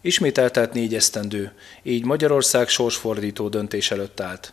Ismét eltelt négy esztendő, így Magyarország sorsfordító döntés előtt állt.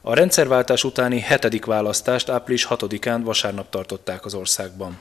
A rendszerváltás utáni hetedik választást április 6-án vasárnap tartották az országban.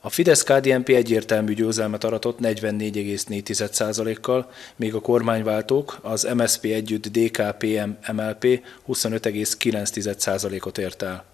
A Fidesz-KDNP egyértelmű győzelmet aratott 44,4%-kal, míg a kormányváltók, az MSP együtt DKPM MLP 25,9%-ot ért el.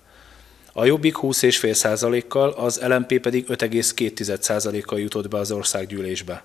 A Jobbik 20,5%-kal, az LMP pedig 5,2%-kal jutott be az országgyűlésbe.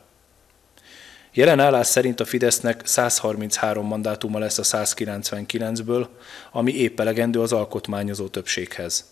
Jelen állás szerint a Fidesznek 133 mandátuma lesz a 199-ből, ami épp elegendő az alkotmányozó többséghez.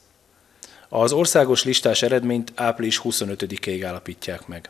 Az országos listás eredményt április 25-ig állapítják meg.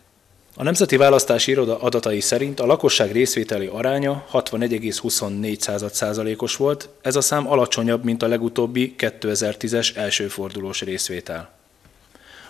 A Nemzeti Választási Iroda adatai szerint a lakosság részvételi aránya 61,24%-os volt, ez a szám alacsonyabb, mint a legutóbbi 2010-es elsőfordulós részvétel.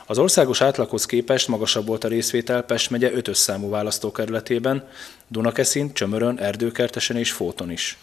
Az országos átlaghoz képest magasabb volt a részvétel Pest megye 5 számú választókerületében, Dunakeszin, Csömörön, Erdőkertesen és Fóton is.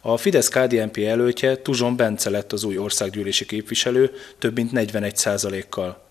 A fidesz KDNP előtje Tuzson Bence lett az új országgyűlési képviselő több mint 41 kal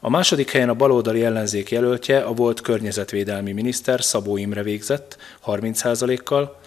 A második helyen a baloldali ellenzék jelöltje a volt környezetvédelmi miniszter Szabó Imre végzett 30 kal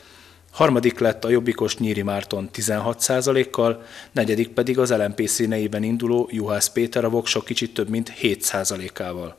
harmadik lett a jobbikos Nyíri Márton 16 kal negyedik pedig az LMP színeiben induló Juhász Péter a voksok kicsit több mint 7 kával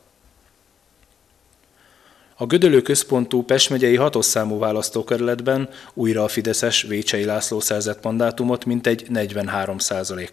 a Gödölő központú Pest hatosszámú választókerületben újra a Fideszes Vécsei László szerzett mandátumot mintegy 43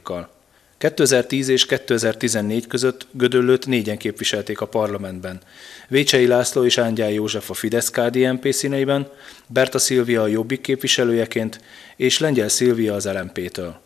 kal 2010 és 2014 között Gödöllőt négyen képviselték a parlamentben. Vécsei László és Ángyál József a Fidesz KDNP színeiben, Berta Szilvia a Jobbik képviselőjeként és Lengyel Szilvia az LMP-től.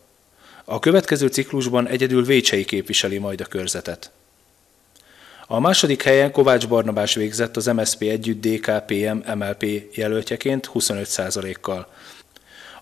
A következő ciklusban egyedül Vécsei képviseli majd a körzetet. A második helyen Kovács Barnabás végzett az MSP együtt DKPM MLP jelöltjeként 25%-kal.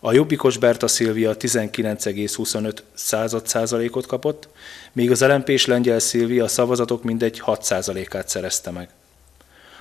A Jobbikos Berta Szilvia 19,25 század százalékot kapott, míg az LMP Lengyel Szilvia a szavazatok mindegy 6%-át szerezte meg.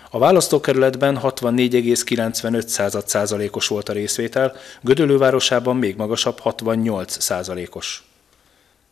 A választókerületben 64,95 század százalékos volt a részvétel, Gödöllővárosában még magasabb 68 százalékos.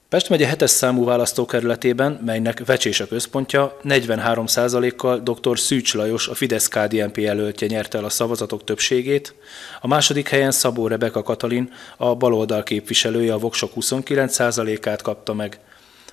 Pest megye 7 számú választókerületében, melynek Vecsés a központja, 43%-kal dr. Szűcs Lajos, a Fidesz-KDNP jelöltje nyerte el a szavazatok többségét, a második helyen Szabó Rebeka Katalin, a baloldal képviselője a voksok 29%-át kapta meg,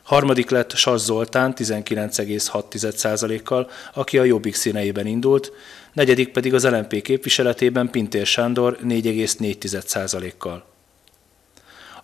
Harmadik lett Sas Zoltán 19,6%-kal, aki a Jobbik színeiben indult, negyedik pedig az LNP képviseletében Pintér Sándor 4,4%-kal.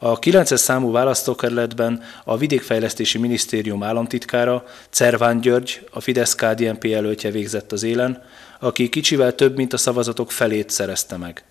A 9 számú választókerületben a Vidékfejlesztési Minisztérium államtitkára Cerván György, a fidesz KDNP jelöltje végzett az élen, aki kicsivel több, mint a szavazatok felét szerezte meg.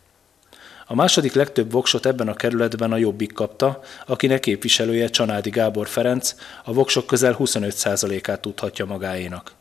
A második legtöbb voksot ebben a kerületben a Jobbik kapta, akinek képviselője Csanádi Gábor Ferenc a voksok közel 25%-át tudhatja magáénak.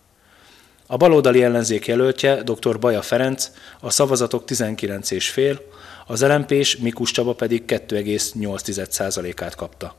A baloldali ellenzék jelöltje, dr. Baja Ferenc, a szavazatok 19,5, az lmp Mikus Csaba pedig 2,8%-át kapta.